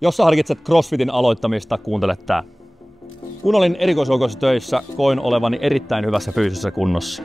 Jos sä harkitset CrossFitin aloittamista, kuuntele tää. Kun olin erikoisluokoisessa töissä, koin olevani erittäin hyvässä fyysisessä kunnossa.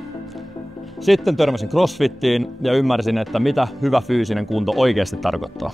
Sitten törmäsin CrossFittiin ja ymmärsin, että mitä hyvä fyysinen kunto oikeasti tarkoittaa.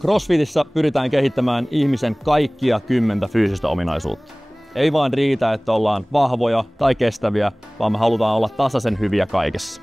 CrossFitissä pyritään kehittämään ihmisen kaikkia kymmentä fyysistä ominaisuutta. Ei vaan riitä, että ollaan vahvoja tai kestäviä, vaan me halutaan olla tasaisen hyviä kaikessa.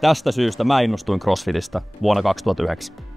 Tästä syystä mä innostuin CrossFitista vuonna 2009.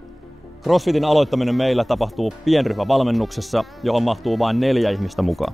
CrossFitin aloittaminen meillä tapahtuu pienryhmävalmennuksessa, johon mahtuu vain neljä ihmistä mukaan.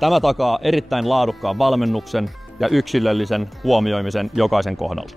Tämä takaa erittäin laadukkaan valmennuksen ja yksilöllisen huomioimisen jokaisen kohdalla.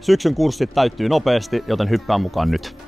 Syksyn kurssit täyttyy nopeasti, joten hyppää mukaan nyt.